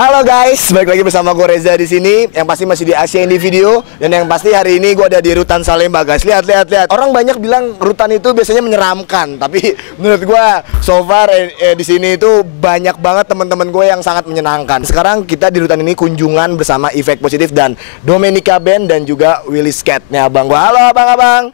Halo guys, balik lagi bersama gue Reza di sini. Yang pasti masih di Asia Indie Video dan yang pasti hari ini gue ada di Rutan Salemba guys. Lihat, lihat, lihat. Orang banyak bilang rutan itu biasanya menyeramkan, tapi menurut gue so far eh, eh, di sini itu banyak banget teman-teman gue yang sangat menyenangkan. Sekarang kita di rutan ini kunjungan bersama Efek Positif dan Domenica Band dan juga Willy Scat nih abang gue. Halo abang-abang.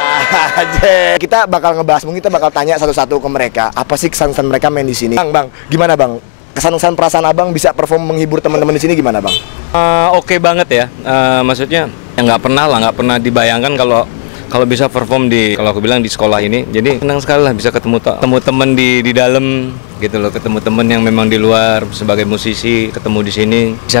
Kita bakal ngebahas, mungkin kita bakal tanya satu-satu ke mereka. Apa sih kesan-kesan mereka main di sini? Bang, bang, gimana bang? Kesan-kesan perasaan abang bisa perform menghibur teman-teman di sini gimana bang? Uh, Oke banget ya, uh, maksudnya ya nggak pernah lah, nggak pernah dibayangkan kalau kalau bisa perform di kalau aku bilang di sekolah ini. Jadi senang sekali lah bisa ketemu ketemu teman di di dalam gitu loh, ketemu teman yang memang di luar sebagai musisi, ketemu di sini. Bisa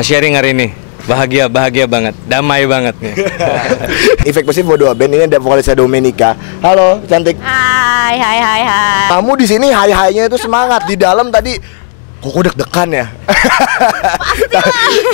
sharing hari ini. Bahagia, bahagia banget, damai banget nih. Efek positif buat dua band ini ada vokalisnya Domenica. Halo, cantik. Hai, hai, hai, hai. Kamu di sini hai-hainya itu semangat di dalam tadi kok deg-degan ya?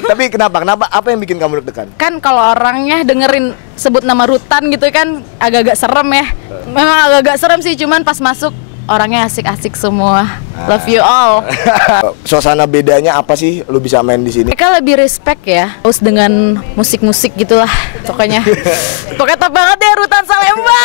Tapi kenapa? Kenapa? Apa yang bikin kamu deg-degan? Kan kalau orangnya dengerin sebut nama Rutan gitu kan agak-agak serem ya. Memang agak-agak serem sih, cuman pas masuk orangnya asik-asik semua. Love you all. Suasana bedanya apa sih lu bisa main di sini? Mereka lebih respect ya, terus dengan musik-musik gitulah pokoknya. Pokoknya top banget deh Rutan Salemba.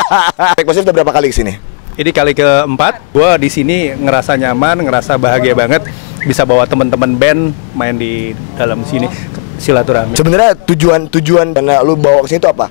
Positif udah berapa kali ke sini? Ini kali keempat, gue di sini ngerasa nyaman, ngerasa bahagia banget bisa bawa teman-teman band main di dalam sini silaturahmi. Sebenarnya tujuan tujuan karena lu bawa ke sini itu apa?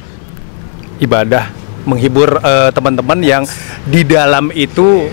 Ibadah menghibur eh, teman-teman yang di dalam itu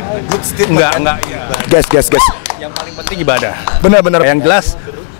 enggak enggak Gas, gas, gas. yang paling penting ibadah. Benar-benar. Yang jelas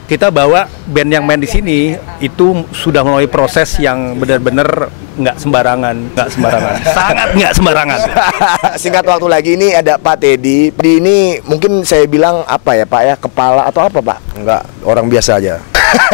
kita bawa band yang main di sini itu sudah melalui proses yang benar-benar nggak sembarangan, nggak sembarangan, sangat nggak sembarangan. Singkat waktu lagi ini ada Pak Teddy. Di ini mungkin saya bilang apa ya Pak ya kepala atau apa Pak? Enggak, orang biasa aja.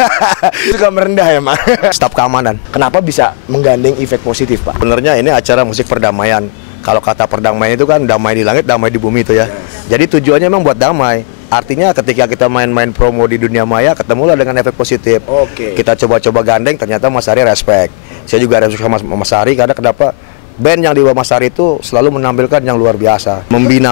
Suka merendah ya Mak. Staf keamanan. Kenapa bisa menggandeng efek positif Pak? Sebenarnya ini acara musik perdamaian. Kalau kata perdamaian itu kan damai di langit, damai di bumi itu ya. Jadi tujuannya memang buat damai. Artinya ketika kita main-main promo di dunia maya, ketemulah dengan efek positif. Oke. Kita coba-coba gandeng, ternyata Mas Ari respect. Saya juga respect sama Mas Ari karena kenapa? Band yang di bawah Mas Ari itu selalu menampilkan yang luar biasa. Membina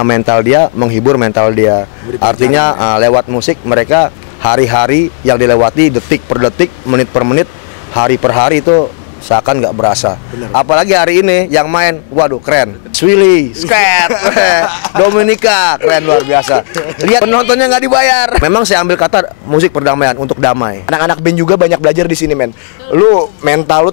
mental dia, menghibur mental dia. Artinya uh, lewat musik mereka hari-hari yang dilewati detik per detik, menit per menit, hari per hari itu seakan nggak berasa. Apalagi hari ini yang main, waduh keren. Swilly, Skat, Dominika, keren luar biasa. Lihat penontonnya nggak dibayar. Memang saya ambil kata musik perdamaian untuk damai. Anak-anak band juga banyak belajar di sini men. Lu mental lu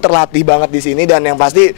terlatih banget di sini dan yang pasti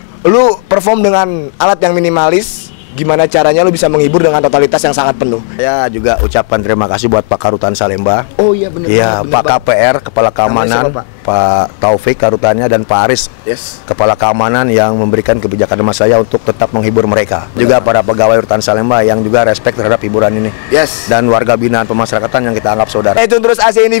lu perform dengan alat yang minimalis. Gimana caranya lu bisa menghibur dengan totalitas yang sangat penuh? Saya juga ucapkan terima kasih buat Pak Karutan Salemba. Oh iya benar. Iya, Pak KPR, Kepala Keamanan, siapa, Pak? Pak Taufik Karutannya dan Pak Aris, Yes. Kepala Keamanan yang memberikan kebijakan sama saya untuk tetap menghibur mereka. Juga para pegawai Rutan Salemba yang juga respect terhadap hiburan ini. Yes. Dan warga binaan pemasyarakatan yang kita anggap saudara. Tune terus Asia Indie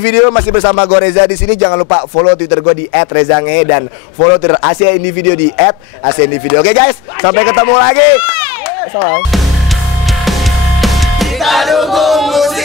Video masih bersama gue Reza di sini. Jangan lupa follow Twitter gue di @rezange dan follow Twitter Asia Indie Video di Video. Oke guys, sampai ketemu lagi. Salam. Kita dukung musik